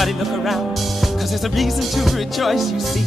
Everybody look around, cause there's a reason to rejoice, you see.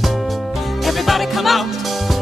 Everybody come out,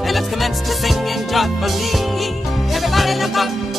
and let's commence to sing and joyfully. Everybody look up.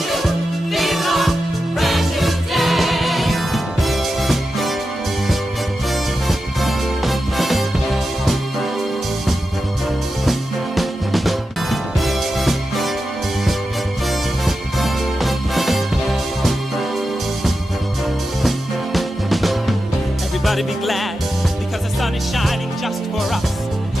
Everybody be glad because the sun is shining just for us.